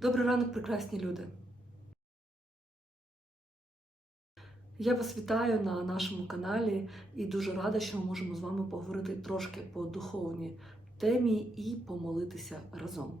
Добрий ранок, прекрасні люди. Я вас вітаю на нашому каналі і дуже рада, що ми можемо з вами поговорити трошки по духовній темі і помолитися разом.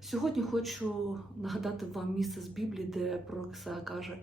Сьогодні хочу нагадати вам місце з Біблії, де пророк Ісая каже: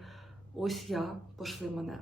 Ось я, пошли мене.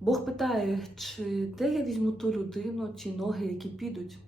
Бог питає, чи де я візьму ту людину, ті ноги, які підуть?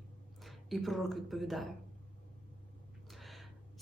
І пророк відповідає.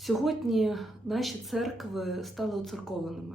Сьогодні наші церкви стали оцерковленими.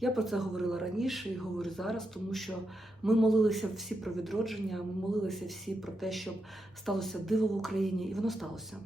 Я про це говорила раніше і говорю зараз, тому що ми молилися всі про відродження, ми молилися всі про те, щоб сталося диво в Україні, і воно сталося.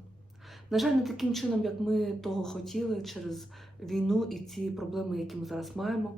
На жаль, не таким чином, як ми того хотіли через війну і ці проблеми, які ми зараз маємо,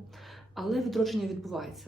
але відродження відбувається.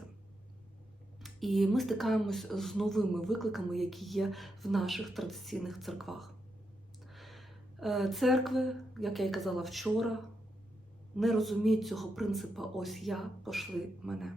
І ми стикаємось з новими викликами, які є в наших традиційних церквах. Е, Церкви, як я й казала вчора, не розуміють цього принципу ось я пошли мене.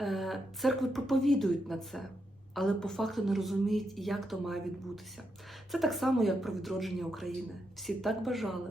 Е, Церкви проповідують на це, але по факту не розуміють, як то має відбутися. Це так само, як про відродження України. Всі так бажали,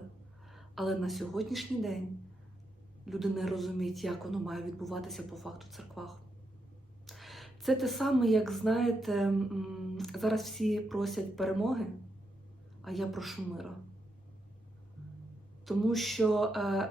але на сьогоднішній день люди не розуміють, як воно має відбуватися по факту в церквах. Це те саме, як знаєте, зараз всі просять перемоги, а я прошу мира. Тому що е,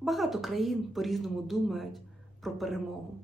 багато країн по-різному думають про перемогу,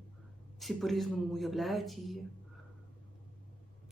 всі по-різному уявляють її.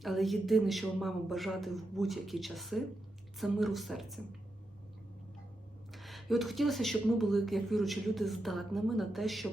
Але єдине, що ми маємо бажати в будь-які часи, це миру в серці. І от хотілося, щоб ми були, як віруючі люди, здатними на те, щоб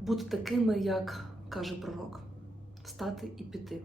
бути такими, як каже пророк, встати і піти.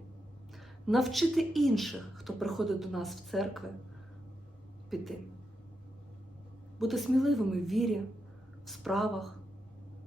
Навчити інших, хто приходить до нас в церкви, піти. Бути сміливими в вірі, в справах,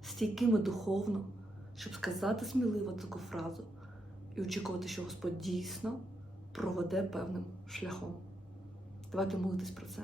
стійкими духовно, щоб сказати сміливо таку фразу і очікувати, що Господь дійсно проведе певним шляхом. Давайте молитись про це.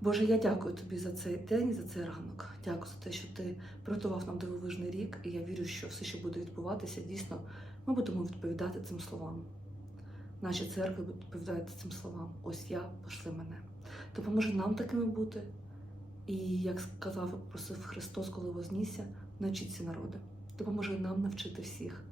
Боже, я дякую тобі за цей день, за цей ранок. Дякую за те, що ти приготував нам дивовижний рік, і я вірю, що все, що буде відбуватися, дійсно, ми будемо відповідати цим словам. Наші церкви будуть відповідати цим словам. Ось я, пошли мене. Допоможи нам такими бути. І як сказав, просив Христос, коли вознісся, навчіться народи. Допоможи нам навчити всіх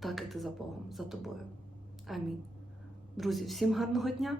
так іти за Богом, за тобою. Амінь. Друзі, всім гарного дня!